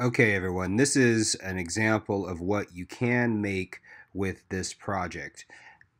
Okay, everyone, this is an example of what you can make with this project.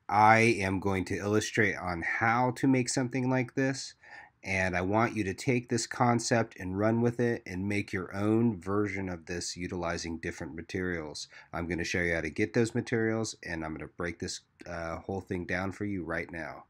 I am going to illustrate on how to make something like this, and I want you to take this concept and run with it and make your own version of this utilizing different materials. I'm going to show you how to get those materials, and I'm going to break this uh, whole thing down for you right now.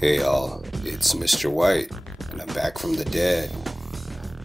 Hey y'all, it's Mr. White, and I'm back from the dead.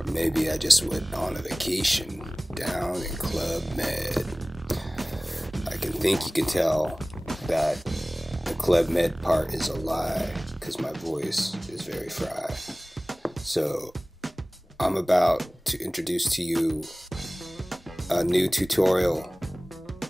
Maybe I just went on a vacation down in Club Med. I can think you can tell that the Club Med part is a lie, because my voice is very fried. So, I'm about to introduce to you a new tutorial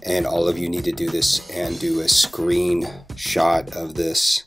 and all of you need to do this and do a screenshot of this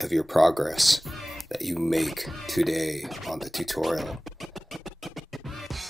of your progress that you make today on the tutorial.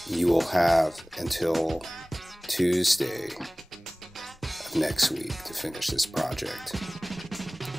You will have until Tuesday of next week to finish this project.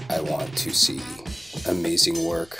I want to see amazing work.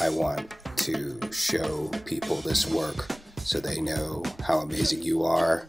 I want to show people this work so they know how amazing you are.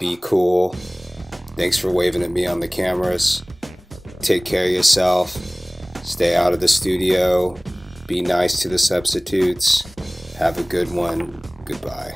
Be cool. Thanks for waving at me on the cameras. Take care of yourself Stay out of the studio. Be nice to the substitutes. Have a good one. Goodbye.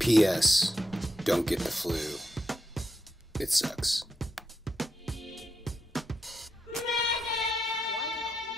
P.S. Don't get the flu. It sucks.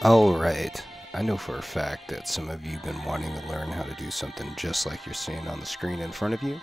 Alright, I know for a fact that some of you have been wanting to learn how to do something just like you're seeing on the screen in front of you.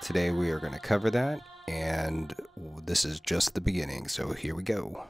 Today we are going to cover that and this is just the beginning, so here we go.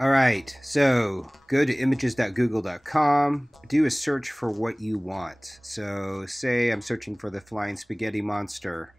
All right, so go to images.google.com, do a search for what you want. So, say I'm searching for the flying spaghetti monster.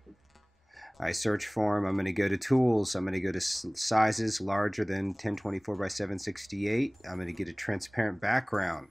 I search for him. I'm going to go to tools. I'm going to go to sizes larger than 1024 by 768. I'm going to get a transparent background.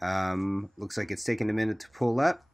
Um, looks like it's taking a minute to pull up.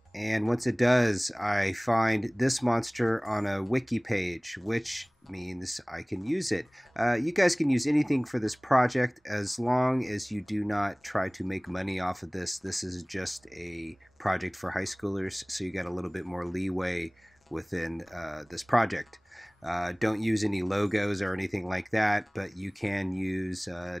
And once it does, I find this monster on a wiki page, which means I can use it. Uh, you guys can use anything for this project as long as you do not try to make money off of this. This is just a project for high schoolers, so you got a little bit more leeway within uh, this project. Uh, don't use any logos or anything like that, but you can use uh,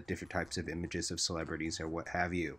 different types of images of celebrities or what have you.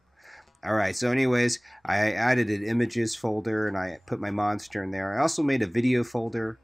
All right, so anyways, I added an images folder and I put my monster in there. I also made a video folder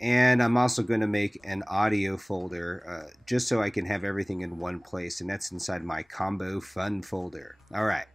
and I'm also going to make an audio folder uh, just so I can have everything in one place, and that's inside my combo fun folder. All right,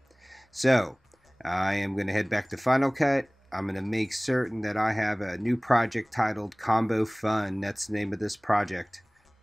so I am going to head back to Final Cut. I'm going to make certain that I have a new project titled Combo Fun. That's the name of this project.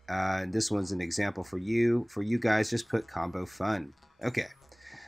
Uh, this one's an example for you. For you guys, just put Combo Fun. Okay,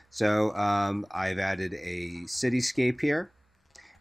so um, I've added a cityscape here.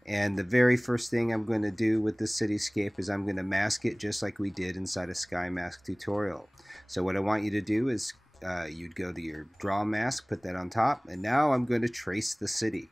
And the very first thing I'm going to do with this cityscape is I'm going to mask it just like we did inside a sky mask tutorial. So what I want you to do is uh, you'd go to your draw mask, put that on top, and now I'm going to trace the city.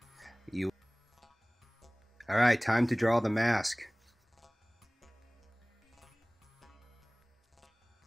You All right, time to draw the mask.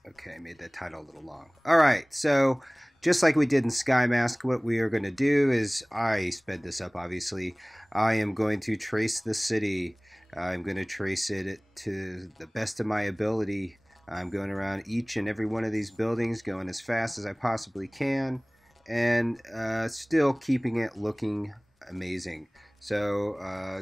Okay, I made that title a little long. All right, so just like we did in Sky Mask, what we are going to do is, I sped this up obviously, I am going to trace the city. I'm going to trace it to the best of my ability. I'm going around each and every one of these buildings, going as fast as I possibly can, and uh, still keeping it looking amazing. So uh,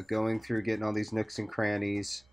going through getting all these nooks and crannies,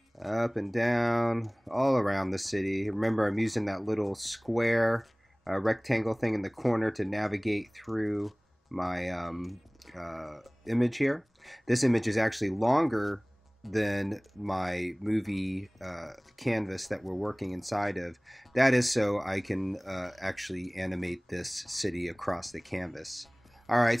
up and down, all around the city. Remember, I'm using that little square uh, rectangle thing in the corner to navigate through my um, uh, image here. This image is actually longer than my movie uh, canvas that we're working inside of. That is so I can uh, actually animate this city across the canvas. Alright,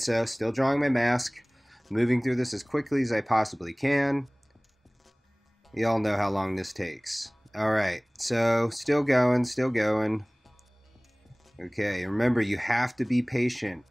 so still drawing my mask. moving through this as quickly as I possibly can. You all know how long this takes. Alright, so still going, still going. Okay, remember you have to be patient.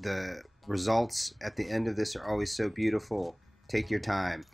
The results at the end of this are always so beautiful. Take your time.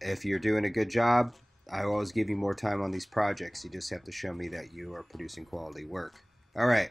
If you're doing a good job, I always give you more time on these projects. You just have to show me that you are producing quality work. Alright,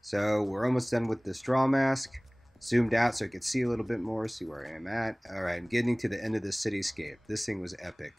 so we're almost done with the draw mask. Zoomed out so I could see a little bit more, see where I am at. Alright, I'm getting to the end of the cityscape. This thing was epic.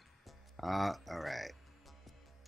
Uh, alright.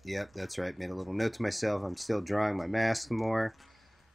Yep, that's right. Made a little note to myself. I'm still drawing my mask more.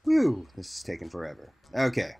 Woo, this is taking forever. Okay.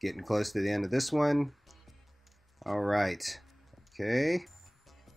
Getting close to the end of this one. All right. Okay.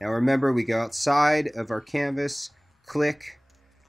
Now remember, we go outside of our canvas, click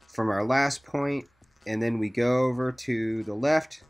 from our last point, and then we go over to the left,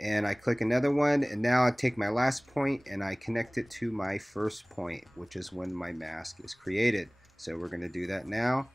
and I click another one, and now I take my last point and I connect it to my first point, which is when my mask is created. So we're going to do that now.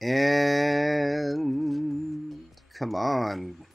And come on.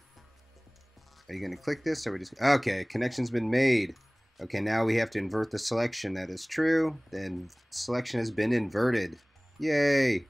Are you going to click this or we just Okay, connection's been made. Okay, now we have to invert the selection. That is true. Then selection has been inverted. Yay.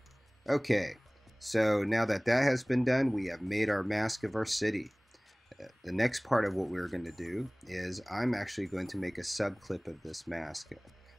Okay. So now that that has been done, we have made our mask of our city. Uh, the next part of what we're going to do is I'm actually going to make a sub clip of this mask.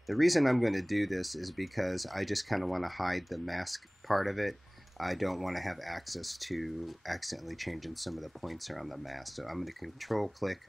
The reason I'm going to do this is because I just kind of want to hide the mask part of it. I don't want to have access to accidentally changing some of the points around the mask. So I'm going to control click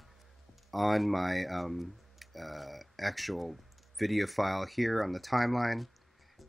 on my um, uh, actual video file here on the timeline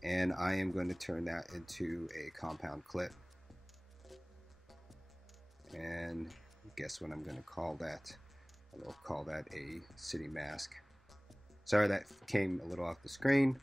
and I am going to turn that into a compound clip. And guess what I'm going to call that? I'll call that a city mask. Sorry that came a little off the screen.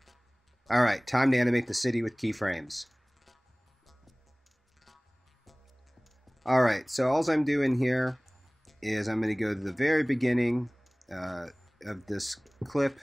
Alright, time to animate the city with keyframes. Alright, so all I'm doing here is I'm going to go to the very beginning uh, of this clip.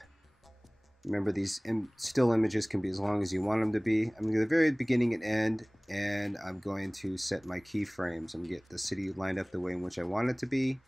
Remember, these Im still images can be as long as you want them to be. I'm going to go to the very beginning and end, and I'm going to set my keyframes. I'm going to get the city lined up the way in which I want it to be.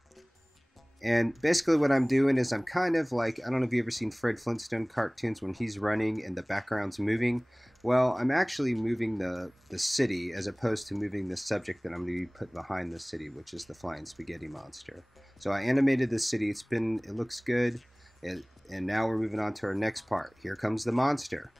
And basically what I'm doing is I'm kind of like, I don't know if you've ever seen Fred Flintstone cartoons when he's running and the background's moving. Well, I'm actually moving the, the city as opposed to moving the subject that I'm going to be put behind the city, which is the flying spaghetti monster. So I animated the city. It's been, it looks good. It, and now we're moving on to our next part. Here comes the monster.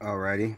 Alrighty,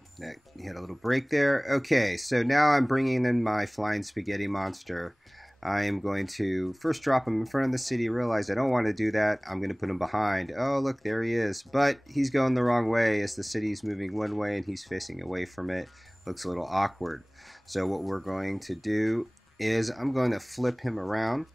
you had a little break there. Okay, so now I'm bringing in my flying spaghetti monster. I am going to first drop him in front of the city, realize I don't want to do that. I'm going to put him behind. Oh, look, there he is. But he's going the wrong way as the city's moving one way and he's facing away from it. Looks a little awkward. So what we're going to do is I'm going to flip him around.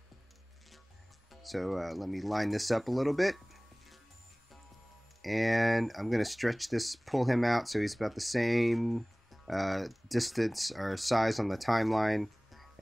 So uh, let me line this up a little bit and I'm going to stretch this, pull him out so he's about the same uh, distance or size on the timeline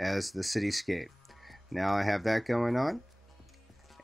as the cityscape. Now I have that going on.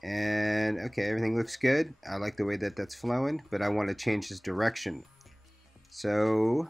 And okay, everything looks good. I like the way that that's flowing, but I want to change his direction. So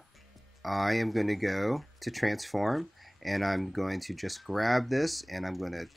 I am going to go to transform and I'm going to just grab this and I'm going to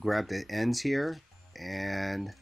grab the ends here and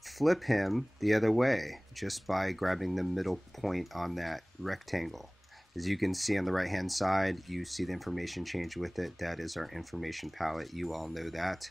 flip him the other way just by grabbing the middle point on that rectangle. As you can see on the right hand side, you see the information change with it. That is our information palette. You all know that.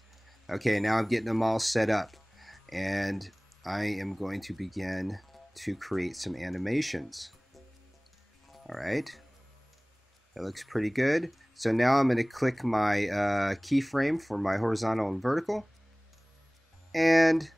Okay, now I'm getting them all set up. And I am going to begin to create some animations. All right. That looks pretty good. So now I'm going to click my uh, keyframe for my horizontal and vertical. And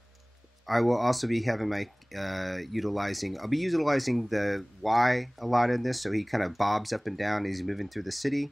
I will also be having my uh, utilizing, I'll be utilizing the Y a lot in this, so he kind of bobs up and down as he's moving through the city.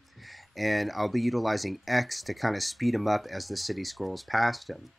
And I'll be utilizing X to kind of speed him up as the city scrolls past him.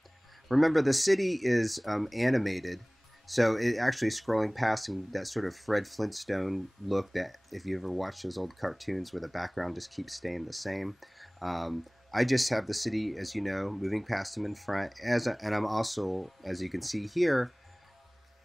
Remember, the city is um, animated, so it actually scrolling past him, that sort of Fred Flintstone look that if you ever watched those old cartoons where the background just keeps staying the same. Um, I just have the city, as you know, moving past him in front, as a, and I'm also, as you can see here,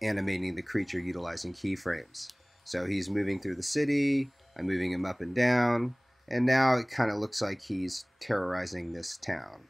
animating the creature utilizing keyframes. So he's moving through the city, I'm moving him up and down, And now it kind of looks like he's terrorizing this town.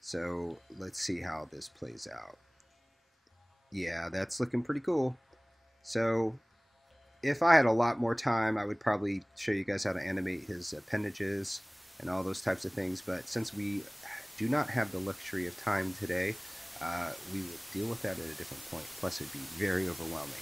So let's see how this plays out. Yeah, that's looking pretty cool. So if I had a lot more time, I would probably show you guys how to animate his appendages and all those types of things. But since we do not have the luxury of time today, uh, we will deal with that at a different point. Plus, it'd be very overwhelming.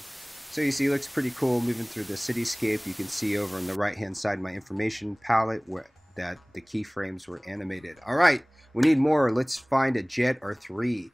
So you see, it looks pretty cool moving through the cityscape. You can see over on the right-hand side my information palette where that the keyframes were animated. All right, we need more. Let's find a jet or three.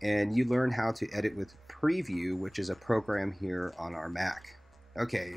And you learn how to edit with Preview, which is a program here on our Mac. Okay,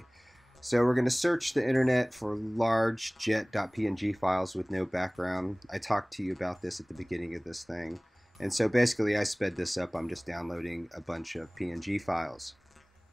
so we're going to search the internet for large jet.png files with no background. I talked to you about this at the beginning of this thing. And so basically I sped this up. I'm just downloading a bunch of PNG files.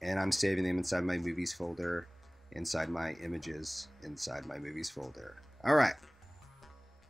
And I'm saving them inside my movies folder, inside my images, inside my movies folder. Alright,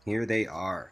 here they are.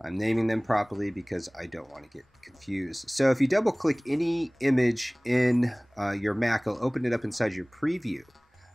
I'm naming them properly because I don't want to get confused. So if you double click any image in uh, your Mac, it'll open it up inside your preview.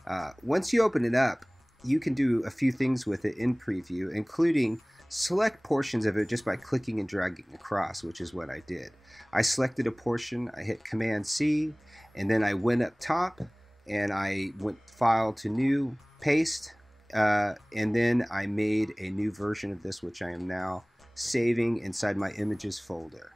Uh, once you open it up, you can do a few things with it in preview, including select portions of it just by clicking and dragging across, which is what I did. I selected a portion, I hit Command C, and then I went up top and I went File to New, Paste, uh, and then I made a new version of this, which I am now saving inside my images folder.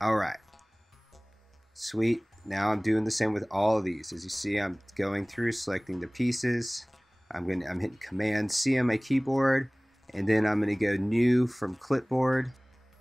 Alright. Sweet. Now I'm doing the same with all of these. As you see, I'm going through, selecting the pieces. I'm going I'm hitting Command C on my keyboard, and then I'm going to go New from Clipboard.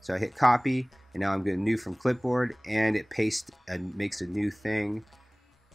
So I hit Copy, and now I'm going New from Clipboard, and it pastes and makes a new thing.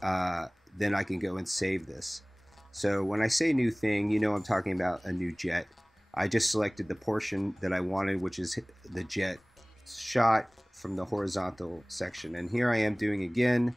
Uh, then I can go and save this. So when I say new thing, you know I'm talking about a new jet. I just selected the portion that I wanted, which is the jet shot from the horizontal section. And here I am doing again,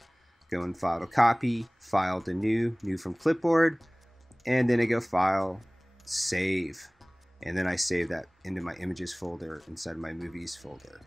go and file to copy, file to new, new from clipboard, and then I go file, save. And then I save that into my images folder inside my movies folder.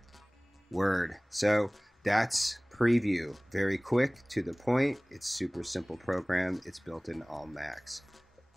Word. So that's preview. Very quick, to the point. It's super simple program. It's built in all Macs.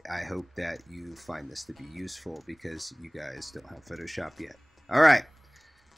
I hope that you find this to be useful because you guys don't have Photoshop yet. All right.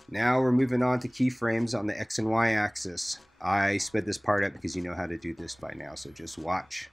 Now we're moving on to keyframes on the X and Y axis. I sped this part up because you know how to do this by now, so just watch.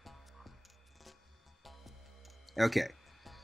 Okay,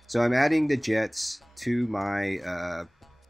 so I'm adding the jets to my uh,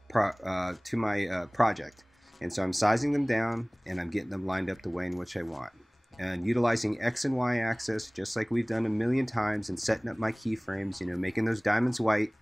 pro, uh, to my uh, project, and so I'm sizing them down and I'm getting them lined up the way in which I want. And utilizing X and Y axis, just like we've done a million times, and setting up my keyframes, you know, making those diamonds white,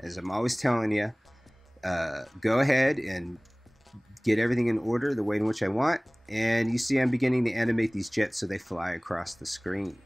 as I'm always telling you, uh, go ahead and get everything in order the way in which I want. And you see I'm beginning to animate these jets so they fly across the screen.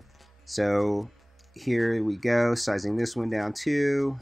So here we go, sizing this one down too.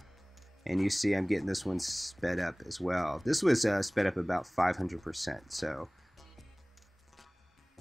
And you see I'm getting this one sped up as well. This was uh, sped up about 500%. So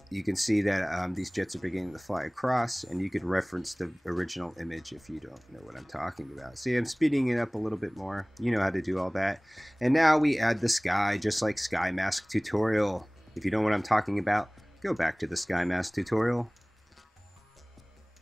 you can see that um, these jets are beginning to fly across and you can reference the original image if you don't know what I'm talking about. See, I'm speeding it up a little bit more. You know how to do all that. And now we add the sky, just like Sky Mask tutorial. If you don't know what I'm talking about, go back to the Sky Mask tutorial.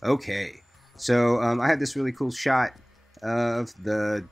Okay, so um, I had this really cool shot of the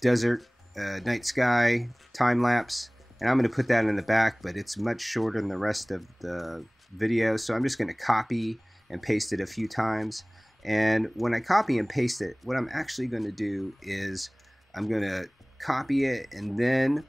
desert uh, night sky time lapse and I'm going to put that in the back but it's much shorter than the rest of the video. So I'm just going to copy and paste it a few times. And when I copy and paste it, what I'm actually going to do is I'm going to copy it and then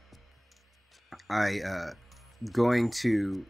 I uh, going to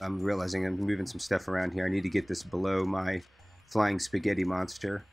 I'm realizing I'm moving some stuff around here. I need to get this below my flying spaghetti monster.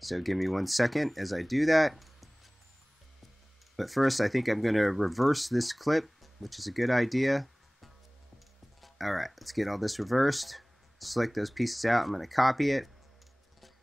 So give me one second as I do that. But first I think I'm going to reverse this clip, which is a good idea. Alright, let's get all this reversed. Select those pieces out. I'm going to copy it.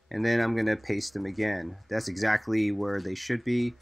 And then I'm going to paste them again. That's exactly where they should be.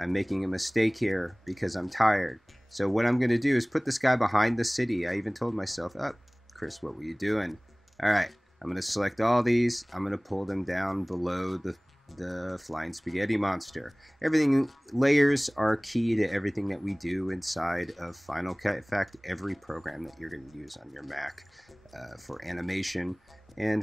I'm making a mistake here because I'm tired. So what I'm going to do is put this guy behind the city. I even told myself, oh, Chris, what were you doing? Alright, I'm going to select all these. I'm going to pull them down below the the flying spaghetti monster. Everything layers are key to everything that we do inside of Final Cut. In fact, every program that you're going to use on your Mac uh, for animation and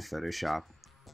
Photoshop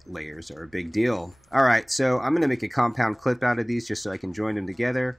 layers are a big deal. All right, so I'm going to make a compound clip out of these just so I can join them together.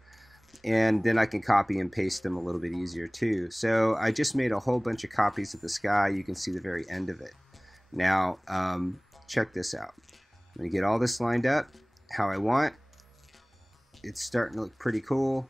And then I can copy and paste them a little bit easier too. So I just made a whole bunch of copies of the sky. You can see the very end of it. Now, um, check this out. I'm to get all this lined up how I want. It's starting to look pretty cool.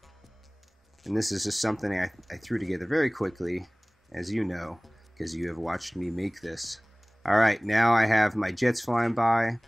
And this is just something I, I threw together very quickly, as you know, because you have watched me make this. Alright, now I have my jets flying by.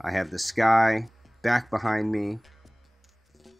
I have the sky back behind me.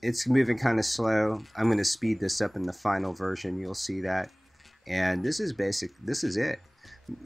It's moving kind of slow. I'm going to speed this up in the final version. You'll see that. And this is basic. This is it.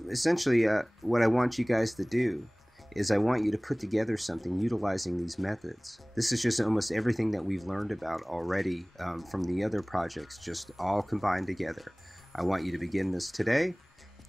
Essentially, uh, what I want you guys to do is I want you to put together something utilizing these methods. This is just almost everything that we've learned about already um, from the other projects, just all combined together. I want you to begin this today,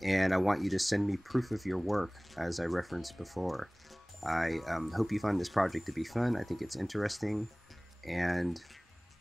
and I want you to send me proof of your work, as I referenced before. I um, hope you find this project to be fun. I think it's interesting, and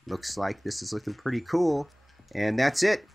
looks like this is looking pretty cool. And that's it.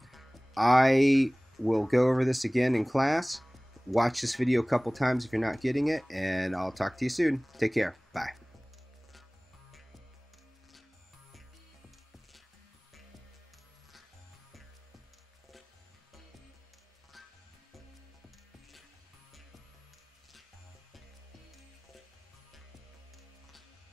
I will go over this again in class watch this video a couple times if you're not getting it, and I'll talk to you soon. Take care. Bye.